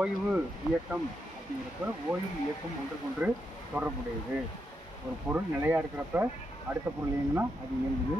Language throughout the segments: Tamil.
ஓய்வு இயக்கம் அப்படிங்கிறப்ப ஓய்வு இயக்கம் ஒன்றுக்கொன்று தொடர்புடையது. ஒரு பொருள் நிலையாக இருக்கிறப்ப அடுத்த பொருள் இயங்குனா அது இயங்குது.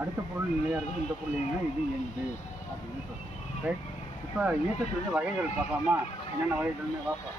அடுத்த பொருள் நிலையாக இருக்குது இந்த பொருள் இயங்குனா இது இயங்குது அப்படின்னு சொல்கிறோம் ரைட் இப்போ இயக்கத்திலிருந்து வகைகள் பார்க்கலாமா? என்னென்ன வகைகள்னு வாப்பா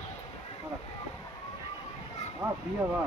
ஆ ஃப்ரீயாவா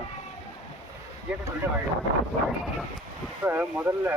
ஃப்ரீயா வகைகள். இப்போ முதல்ல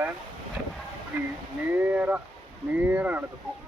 இப்படி நேராக நேராக நடந்துப்போம்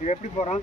இது எப்படி போகிறோம்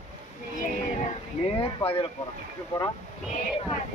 நேர் பாதையில் போகிறோம் எப்படி போகிறோம்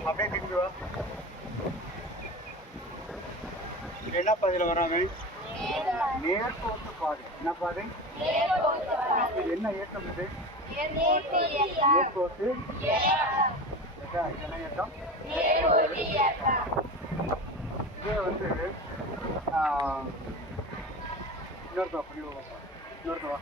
அப்படியே திரும்பி வா. என்ன பாதையில் வராங்க நேர்கோட்டு பாதை. என்ன பாதை? என்ன ஏற்றம் இது? நேர்கோட்டு என்ன ஏற்றம் இதே வந்து இன்னொருத்தவா பண்ணி இன்னொருத்தவா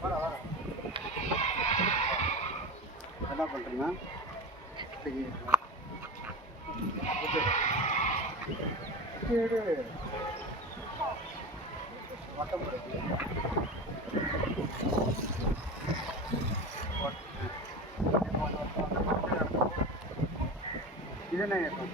வர வர என்ன பண்ணுறீங்க போடு. இது என்ன இயக்கம்?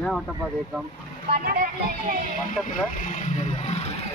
ஏன் வட்டப்பாதை இயக்கம்? பக்கத்தில்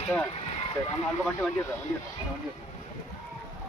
சரி. அங்கே வண்டி வண்டி இருக்கா வண்டி இருக்கா அங்கே வண்டி இருக்கா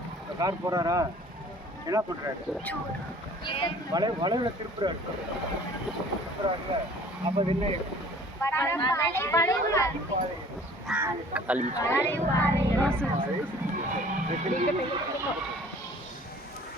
இந்த கார் போகிறாரா என்ன பண்ணுறாரு வளை வளைவில் திருப்புறாரு. திருப்புறாருல அப்போ என்ன? இயக்கம்?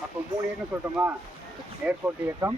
அப்போ மூணு இயக்கம் சொல்லட்டுமா ஏர்போர்ட் இயக்கம்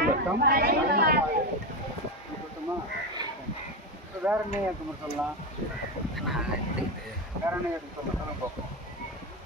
இயக்கம். வளைவு வேற என்ன இயக்கம் சொல்லலாம்? வேற என்ன இயக்கம் சொல்லலாம்? சொல்லுங்க பார்ப்போம்.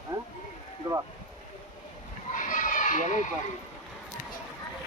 இங்க வா. இலையை பாருங்க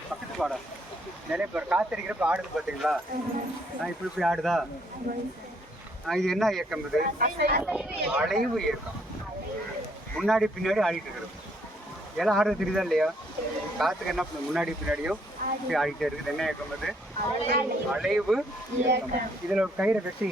பக்கத்து பாடம் நிலைய பாரு. காத்தடிக்கிறப்ப ஆடுது பார்த்தீங்களா நான் இப்படி இப்படி ஆடுதா? ஆ இது என்ன இயக்கம் இது? வளைவு இயக்கம். முன்னாடி பின்னாடி ஆடிட்டு இருக்கிறது. எல்லாம் ஆடுறது தெரியுதா இல்லையா? காத்துக்கு என்ன பண்ணும்? முன்னாடி பின்னாடியும் இப்படி ஆடிட்டே இருக்குது. என்ன இயக்கம் அது வளைவு இதில் ஒரு கயிறை கட்டி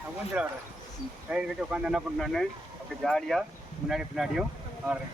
நான் ஊஞ்சல் ஆடுறேன் கயிறு கட்டி உட்காந்து என்ன பண்ணான்னு அப்படி ஜாலியாக முன்னாடி பின்னாடியும்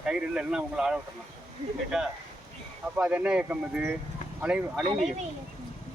கயிறு இல்லை இல்லைன்னா உங்களை ஆட விட்டுறலாம். கேட்டா அப்போ அது என்ன இயக்கம் அது அலைவு அலைவு இயக்கம்.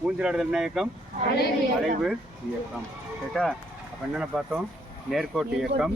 ஊஞ்சல் ஆடுதல் என்ன இயக்கம்? அலைவு இயக்கம். கேட்டா அப்போ என்னென்ன பார்த்தோம்? நேர்கோட்டு இயக்கம்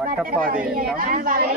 வட்டப்பாதை இயக்கம் பாதை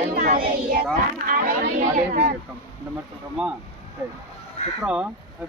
இயக்கம் அலைவு இயக்கம். இந்த மாதிரி சொல்கிறோமா சரி. அப்புறம்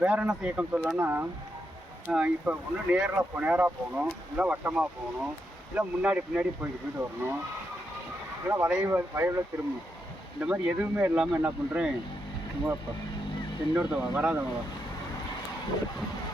வேற என்ன இயக்கம் சொல்லலாம்னா இப்போ ஒன்று நேரில் நேராக போகணும் இல்லை வட்டமாக போகணும் இல்லை முன்னாடி பின்னாடி போயிட்டு போயிட்டு வரணும். இல்லை வளைவு வளைவில் திரும்பணும். இந்த மாதிரி எதுவுமே இல்லாமல் என்ன பண்ணுறேன் இன்னொருத்தவ வராதவங்க வா.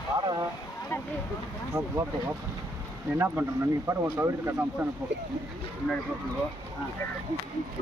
வாடா. ஓகே ஓகே என்ன பண்ணுறேன் நீ பாரு உன் சௌகரியத்தை கட்ட அம்சம் போ முன்னாடி போட்டுக்கோ ஆ.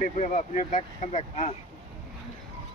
இப்படி வா பின்னாடி பேக் கம் பேக் ஆ.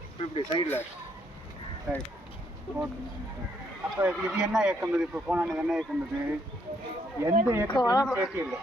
இப்படி இப்படி சைடில் சரி ஓகே அப்போ இது என்ன இயக்கம் இது? இப்போ போனானது என்ன இயக்கம் இது? எந்த இயக்கத்திலும் சேர்த்து இல்லை.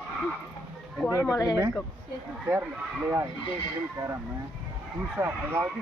சேரல இல்லையா? எந்த இயக்கத்திலும் சேராம புதுசாக அதாவது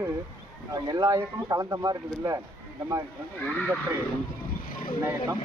எல்லா இயக்கமும் கலந்த மாதிரி இருக்குது இல்லை இந்த மாதிரி இருக்கிறது ஒழுங்கற்ற இயக்கம். என்ன இயக்கம்?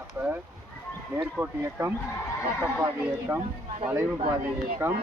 அப்போ? நேர்கோட்டு இயக்கம் வட்டப்பாதை இயக்கம் வளைவு பாதை இயக்கம்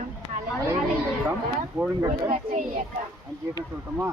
அலைவு இயக்கம் ஒழுங்கற்ற அஞ்சு இயக்கம் சொல்லட்டுமா?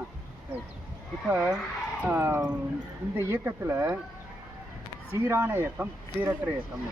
இப்போ இந்த இயக்கத்தில் சீரான இயக்கம் சீரற்ற இயக்கம்.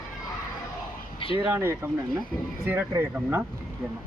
சீரான இயக்கம்னு என்ன? சீரற்ற இயக்கம்னா என்ன?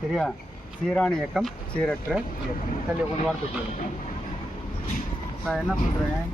சரியா? சீரான இயக்கம் சீரற்ற இயக்கம். தள்ளி கொஞ்சம் வாரத்துக்கு இருக்கும் நான் என்ன சொல்கிறேன்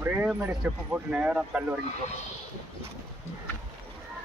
ஒரே மாதிரி ஸ்டெப்பு போட்டு நேராக கல் வரைக்கும் போகிறோம்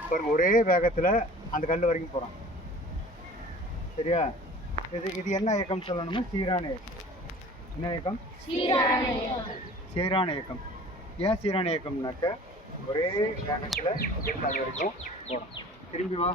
பாருங்க ஒரே வேகத்தில் அந்த கல் வரைக்கும் போகிறோம் சரியா? இது இது என்ன இயக்கம் சொல்லணும்னா சீரான இயக்கம். என்ன இயக்கம்? சீரான இயக்கம் ஏன் சீரான இயக்கம்னாக்க ஒரே வேகத்தில் இருந்து அது வரைக்கும் போகிறோம் திரும்பி வா.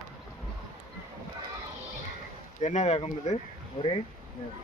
என்ன வேகம் இது ஒரே வேகம்.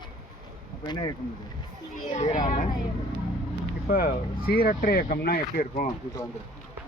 அப்போ என்ன இயக்கம் இது சீரான இப்போ சீரற்ற இயக்கம்னா எப்படி இருக்கும்? இது வந்து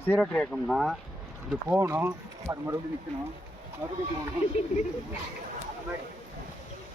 சீரற்ற இயக்கம்னா இப்படி போகணும் அது மறுபடியும் நிற்கணும் மறுபடியும் போகணும்.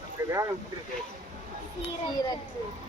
நம்முடைய வேகம் எப்படி இருக்கு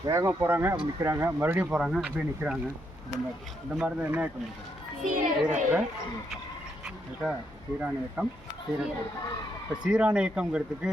வேகம் போகிறாங்க அப்படி நிற்கிறாங்க மறுபடியும் போகிறாங்க அப்படியே நிற்கிறாங்க இந்த மாதிரி இந்த மாதிரி தான் என்ன இருக்குது சீரற்ற. ரைட்டா சீரான இயக்கம் சீரற்ற இயக்கம். இப்போ சீரான இயக்கம்ங்கிறதுக்கு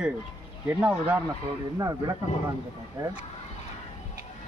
என்ன உதாரணம் சொல் என்ன விளக்கம் சொல்கிறாங்க கேட்டாக்க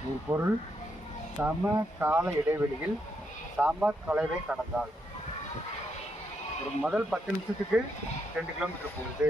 ஒரு பொருள் சம கால இடைவெளியில் சம தொலைவை கடந்தால் ஒரு முதல் பத்து நிமிஷத்துக்கு ரெண்டு கிலோமீட்டர் போகுது.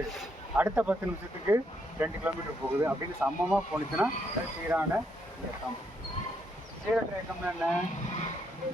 அடுத்த பத்து நிமிஷத்துக்கு ரெண்டு கிலோமீட்டர் போகுது அப்படின்னு சமமாக போணுச்சுன்னா சீரான இயக்கம். சீரற்ற இயக்கம்னா என்ன?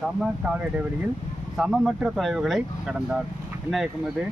சம கால இடைவெளியில் சமமற்ற தொலைவுகளை கடந்தார் என்ன இயக்கம் அது?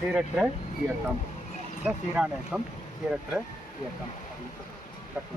சீரற்ற இயக்கம். சீரான இயக்கம் சீரற்ற இயக்கம் அப்படின்னு சொல்லி கட்